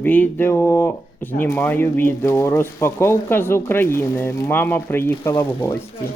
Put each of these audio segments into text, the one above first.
Відео знімаю відео. Розпаковка з України. Мама приїхала в гості.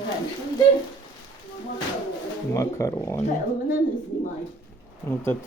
Макарони. Мене не знімай. Ну тут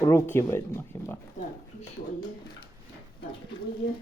руки видно хіба. Так, тут що є? Так, твоє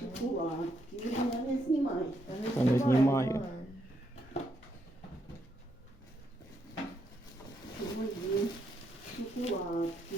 шоколадки. Мене не знімай. Та не знімаю. Твоє шоколадки.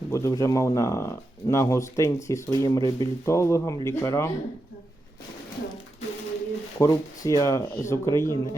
Буду вже мав на, на гостинці своїм реабілітологам, лікарам. Корупція з України.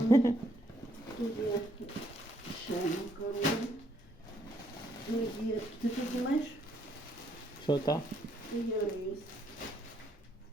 Тут є ще макарони. Тут є. Ти тут знімаєш? Що так? Тут є рис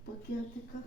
в пакетиках.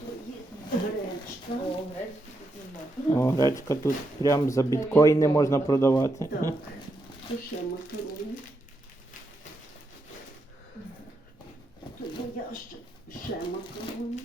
Тут є гречка. О, нема. О, гречка тут прям за біткоїни можна продавати. Так. Тут ще макарони. Тут є ящик ще макарони.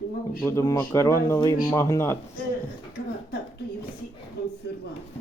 Буду дуже макароновий магнат. Е, Так, так, то є всі консерванти.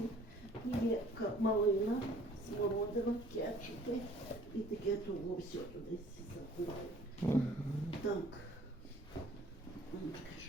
Є ка- малина, смородина, кетчупи і таке того все туди закладаю. Так.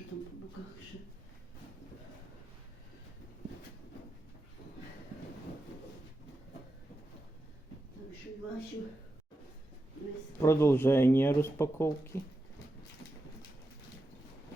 Що там по боках ще? І ваші весь Продовження розпаковки.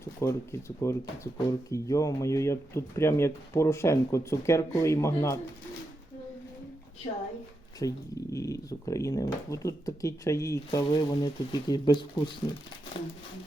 Цукорки, цукорки, цукорки. Йо-моє, я тут прям як Порошенко, цукерковий магнат. чай. Чаї з України. Бо тут такі чаї і кави, вони тут якісь безвкусні. Так,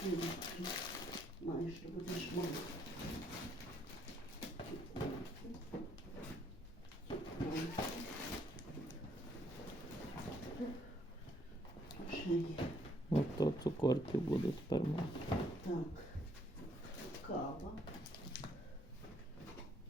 іди, Маєш, що будеш мати. Ще є. Ось то цукорки буду тепер мати. Так. Кава.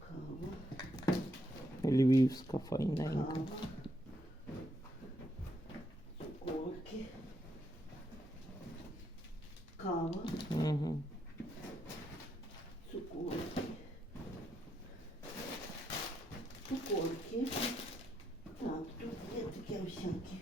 Кава. Львівська файненька. Кава. Цукорки. Кава. Угу. Цукорки. Цукорки. Так, тут є таке всякі.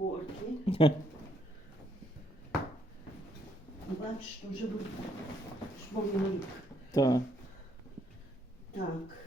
Цукорки. Бачиш, вже був шмовний рік. Так. Так.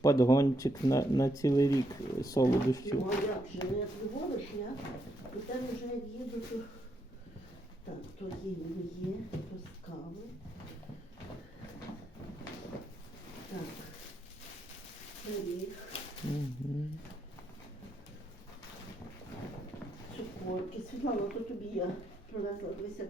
Подгончик на, на цілий рік солодощів. Ну, а як же, не виводиш, я? У тебе вже як їду, то... Так, то є, не є, то з кави. Так. Пиріг, Угу. цукорки. Світлана, то тобі я привезла, дивися,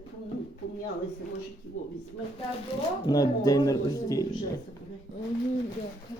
пом- пом'ялися, може, його візьми. Та добре. На день. Вже. Угу, дякую.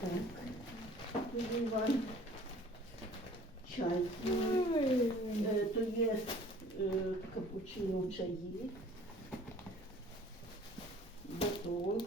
Так. Тут Іван. Чай. Е, То є е, капучино чаї. Батон.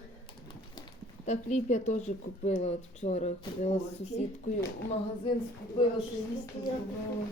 Та хліб я теж купила от вчора. Ходила з сусідкою в магазин, скупила, що їсти зробила.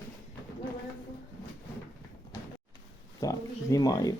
Навезла. Так, знімаю.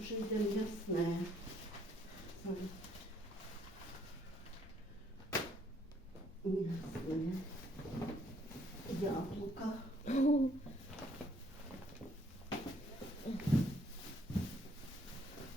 Вже йде м'ясне. Зараз. М'ясне. Яблука.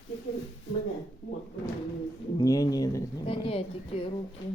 Тільки мене мокро не знімає. Ні, ні, не Та знімаю. ні, тільки руки.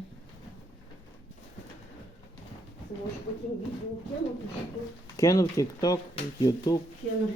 Це може потім відео кинути, що тут Кинув TikTok, YouTube. кину.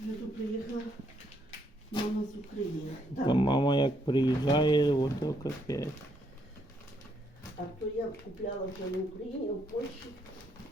Вже тут приїхала мама з України. Та Так. мама як приїжджає, ото капець. А то я купляла вже в Україні, а в Польщі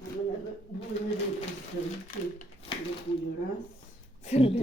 а мене були не випустили. Рахую, раз.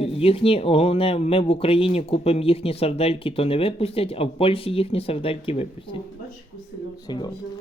Їхні, головне, ми в Україні купимо їхні сардельки, то не випустять, а в Польщі їхні сардельки О, випустять. бачиш, кусильок Сельодка. взяла.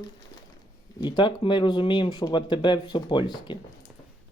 І так ми розуміємо, що в АТБ все польське.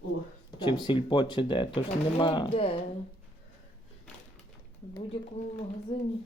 О, Чи так. в сільпо, чи де. Тож Та нема. Де? В будь-якому магазині.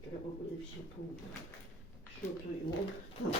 Треба буде все пробувати. Що то його? Так.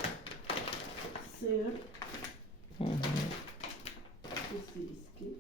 Сир. Мгм. Сосиски.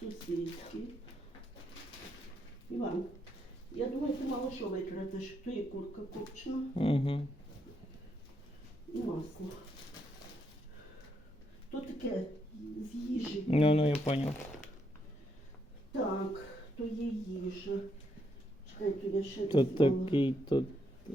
Сосиски. Іван, я думаю, ти мало що витратиш. То є курка копчена Угу. і масло. То таке з їжі. Ну, ну я поняв. Так, то є їжа. Чекай, то я ще То не такий, то.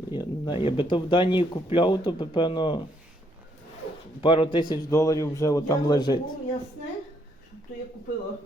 Я не знаю, я би то в Данії купляв, то би, певно, пару тисяч доларів вже отам я лежить. Ну, ясне, то я купила.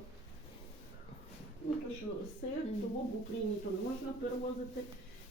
Ну, то що сир, того в Україні то не можна перевозити.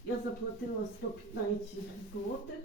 Я заплатила 115 злотих.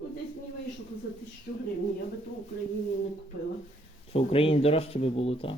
Ну, десь мені вийшло за тисячу гривень. Я би то в Україні не купила. Що в Україні дорожче би було, так?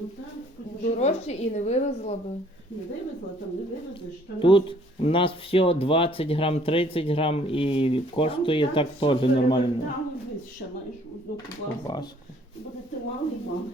Ну так, тому що Дорожче і не вивезла би. Не вивезла, там не вивезеш. Там Тут у нас все 20 грам, 30 грам і коштує там так все теж нормально. перевертали, ви ще маєш одну ковбаску. Ковбаску. Будете мали мали.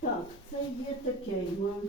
Так, це є таке, Іван.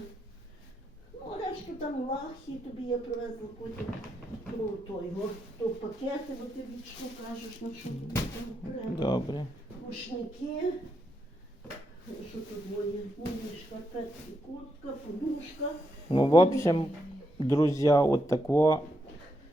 Ну, там лахи, тобі я привезла потім про той, то пакети, бо ти вічно кажеш, на що тобі там треба. Добре. Рушники. Що тут двоє? Мої шкарпетки, куртка, подушка. Ну, в общем, друзі, от такого,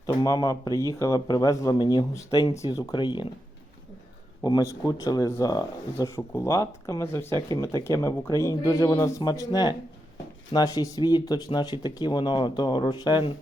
то мама приїхала, привезла мені гостинці з України. Бо ми скучили за, за шоколадками, за всякими такими в Україні. Дуже воно смачне. Наші світоч, наші такі, воно то рошен.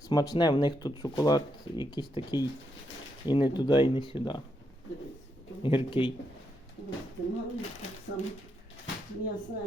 Смачне, в них тут шоколад якийсь такий і не туди, і не сюди. Гіркий.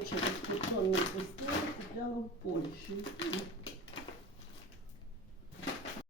що безкоштовно пустили, купляла в Польщі.